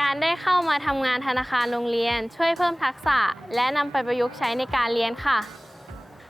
การได้เข้ามาทำงานธนาคารโรงเรียน ช่วยเพิ่มทักษะ และนำไปประยุกต์ใช้ในการเรียนค่ะ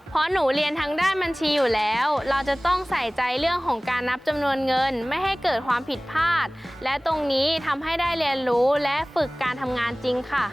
เพราะหนูเรียนทั้งด้านบัญชีอยู่แล้ว เราจะต้องใส่ใจเรื่องของการนับจำนวนเงิน ไม่ให้เกิดความผิดพลาด และตรงนี้ทำให้ได้เรียนรู้และฝึกการทำงานจริงค่ะ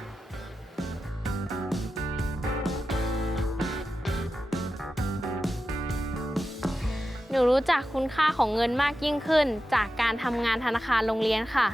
หนูรู้จักคุณค่าของเงินมากยิ่งขึ้น จากการทำงานธนาคารโรงเรียนค่ะ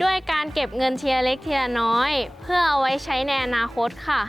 ด้วยการเก็บเงินทีละเล็กทีละน้อย เพื่อเอาไว้ใช้ในอนาคตค่ะ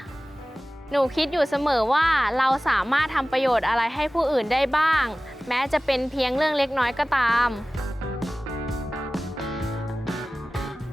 หนูคิดอยู่เสมอว่าเราสามารถทำประโยชน์อะไรให้ผู้อื่นได้บ้าง แม้จะเป็นเพียงเรื่องเล็กน้อยก็ตาม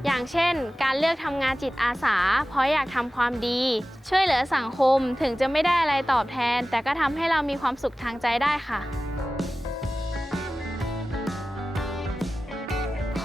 อย่างเช่น การเลือกทำงานจิตอาสา เพราะอยากทำความดี ช่วยเหลือสังคมถึงจะไม่ได้อะไรตอบแทน แต่ก็ทำให้เรามีความสุขทางใจได้ค่ะ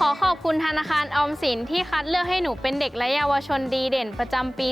ขอขอบคุณธนาคารออมสินที่คัดเลือกให้หนูเป็นเด็กและเยาวชนดีเด่นประจำปี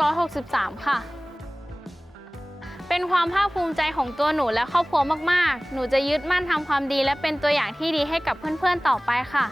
2563 ค่ะ เป็นความภาคภูมิใจของตัวหนูและครอบครัวมาก ๆ หนูจะยึดมั่นทำความดีและเป็นตัวอย่างที่ดีให้กับเพื่อน ๆ ต่อไปค่ะ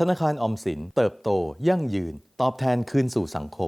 ธนาคารออมสินเติบโตยั่งยืน ตอบแทนคืนสู่สังคม